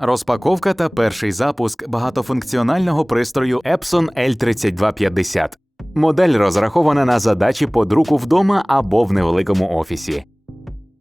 Розпаковка та перший запуск багатофункціонального пристрою Epson L3250. Модель розрахована на задачі по друку вдома або в невеликому офісі.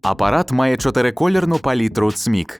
Апарат має чотириколірну палітру CMYK.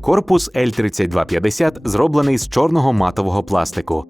Корпус L3250 зроблений з чорного матового пластику.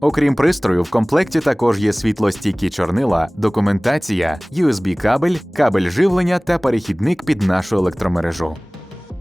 Окрім пристрою, в комплекті також є світлостійкі чорнила, документація, USB-кабель, кабель живлення та перехідник під нашу електромережу.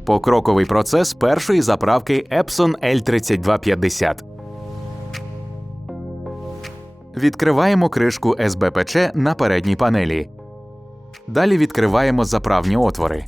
Покроковий процес першої заправки Epson L3250. Відкриваємо кришку СБПЧ на передній панелі. Далі відкриваємо заправні отвори.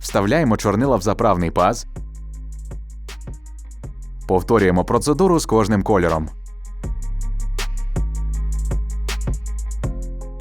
Вставляємо чорнила в заправний паз. Повторюємо процедуру з кожним кольором.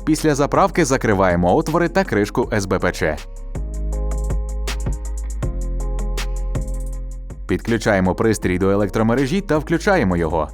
Після заправки закриваємо отвори та кришку СБПЧ. Підключаємо пристрій до електромережі та включаємо його.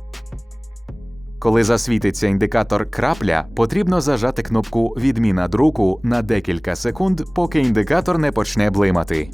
Коли засвітиться індикатор крапля, потрібно зажати кнопку Відміна друку на декілька секунд, поки індикатор не почне блимати.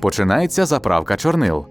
Починається заправка чорнил.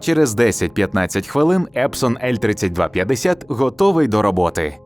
Через 10-15 хвилин Epson L3250 готовий до роботи.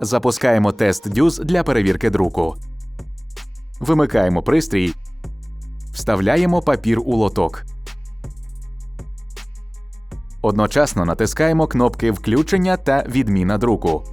Запускаємо тест дюз для перевірки друку. Вимикаємо пристрій. Вставляємо папір у лоток. Одночасно натискаємо кнопки включення та відміна друку.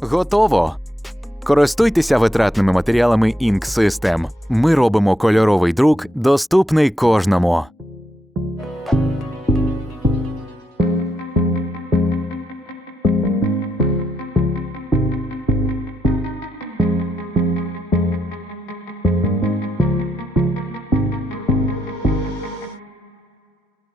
Готово! Користуйтеся витратними матеріалами Ink System. Ми робимо кольоровий друк доступний кожному.